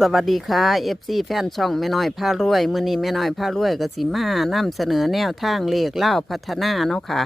สวัสดีค่ะเอฟซีแฟนช่องแม่น้อยผ้ารวย มือนี้แม่น้อยผ้ารวยกับสีมานำเสนอแนวทางเลขเล่าพัฒนาเนาะค่ะ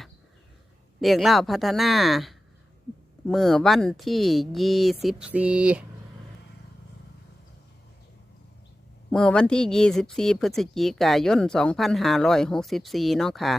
เลขเล่าพัฒนาเมื่อวันที่ยี่สิบสี่เมื่อวันที่ยี่สิบสี่พฤศจิกายนสองพันห้าร้อยหกสิบสี่เนาะค่ะ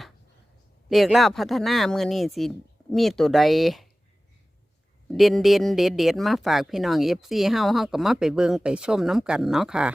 เลขเล่าพัฒนาเมื่อนี้สิมีตัวใด เด่นเด่นเด็ดเด็ดมาฝากพี่น้องเอฟซีเฮาเฮาก็มาไปเบิงไปชมน้ำกันเนาะค่ะ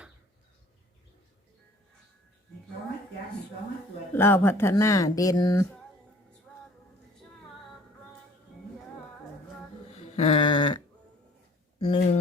ลาพัฒนาเด่นห้าหนึ่ง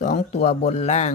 สองตัวบนล่าง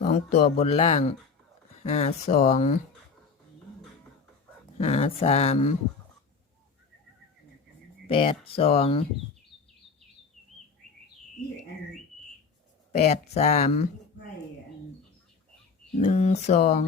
สองตัวบนล่างห้าสอง หาสามแปดสองแปดสามหนึ่งสอง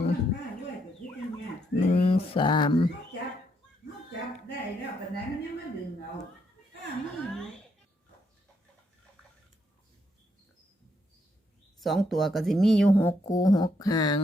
หนึ่งสามสองตัวก็สิมีอยู่หกคูหกหาง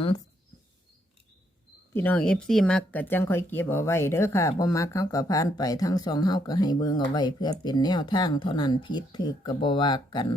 พี่น้องเอฟซีมักก็จังคอยเก็บเอาไว้เด้อค่ะบ่มักเขาก็ผ่านไปทั้งสองเฮาก็ให้เบิ่งเอาไว้เพื่อเป็นแนวทางเท่านั้นผิดถือก็บ่ว่ากัน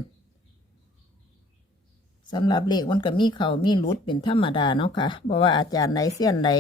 สำหรับเลขมันก็มีเขามีหลุดเป็นธรรมดาเนาะค่ะบ่ว่าอาจารย์ใดเสี้ยนใด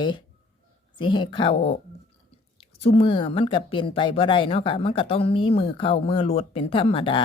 สิให้เข้าซุมือมันก็เป็นไปบ่ได้เนาะค่ะ มันก็ต้องมีมือเขามือหลุดเป็นธรรมดา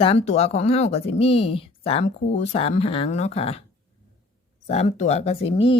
สามตัวของเฮาก็สิมีสามคู่สามหางเนาะค่ะ สามตัวก็สิมี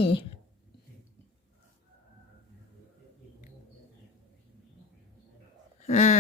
ห้า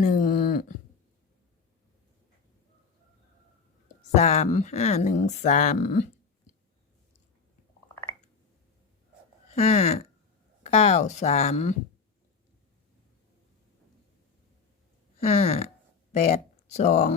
หนึ่งสามห้าหนึ่งสามห้าเก้าสามห้าแปดสอง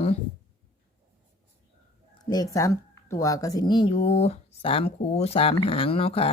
เลขสาม ตัวก็สิมีอยู่สามคูสามหางเนาะค่ะ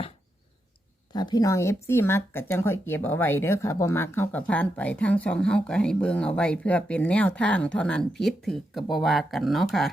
ถ้าพี่น้องเอฟซีมักก็จังค่อยเก็บเอาไว้เด้อค่ะบ่มักเข้ากับพานไปทั้งช่องเฮาก็ให้เบิ่งเอาไว้เพื่อเป็นแนวทางเท่านั้นพิษถือกับบวากันเนาะค่ะ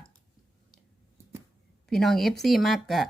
พี่น้องเอฟซีมักกะ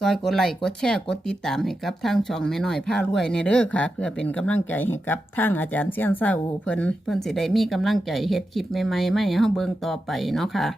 ซอยกดไลค์กดแชร์กดติดตามให้กับทางช่องแม่น้อยผ้ารวยในเด้อค่ะ เพื่อเป็นกำลังใจให้กับทางอาจารย์เซียนซาอูเพิ่นเพิ่นสิได้มีกำลังใจเฮ็ดคลิปใหม่ๆไม่ให้เฮาเบิ่งต่อไปเนาะค่ะ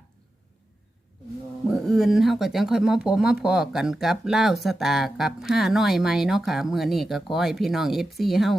อื่นเฮาก็จังค่อยมาพบมาพอกันกับเล่าสตาร์กับห้าน้อยใหม่เนาะค่ะเมื้อนี้ก็ขอให้พี่น้อง FC เฮา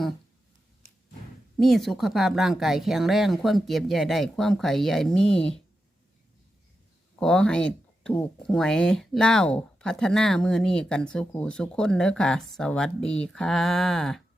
มีสุขภาพร่างกายแข็งแรง ความเจ็บใหญ่ได้ความไข่ใหญ่มี ขอให้ถูกหวยเล่าพัฒนาเมื่อนี้กันสุขูสุขคนเด้อค่ะ สวัสดีค่ะ